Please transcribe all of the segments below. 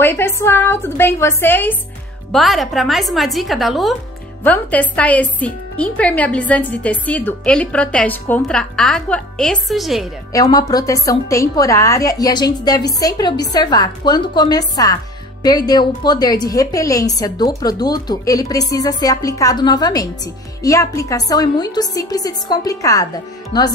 Oi pessoal, tudo bem com vocês? Bora para mais uma dica da Lu? Vamos testar esse impermeabilizante de tecido? Ele protege contra água e sujeira. É uma proteção temporária e a gente deve sempre observar quando começar perdeu o poder de repelência do produto, ele precisa ser aplicado novamente. E a aplicação é muito simples e descomplicada. Nós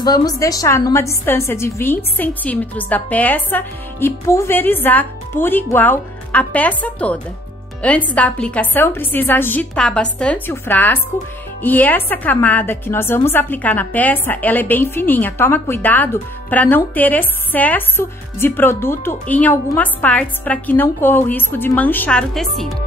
vamos deixar numa distância de 20 centímetros da peça e pulverizar por igual a peça toda. Antes da aplicação, precisa agitar bastante o frasco e essa camada que nós vamos aplicar na peça, ela é bem fininha. Toma cuidado para não ter excesso de produto em algumas partes para que não corra o risco de manchar o tecido.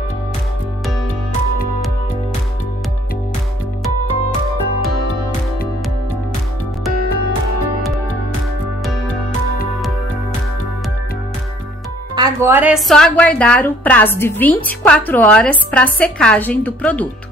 Agora é só aguardar o prazo de 24 horas para a secagem do produto.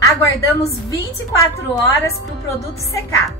Aguardamos 24 horas para o produto secar.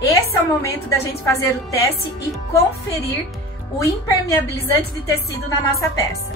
Esse é o momento da gente fazer o teste e conferir o impermeabilizante de tecido na nossa peça.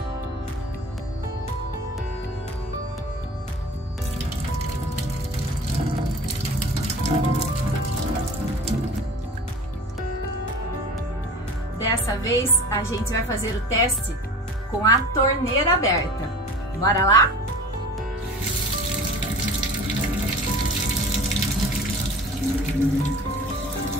Dessa vez, a gente vai fazer o teste com a torneira aberta. Bora lá?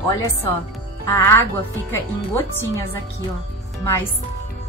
Olha só, a água fica em gotinhas aqui, ó, mas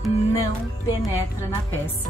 não penetra na peça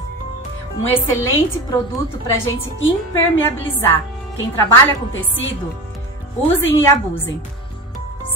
um excelente produto para a gente impermeabilizar. Quem trabalha com tecido, usem e abusem.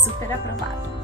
Super aprovado.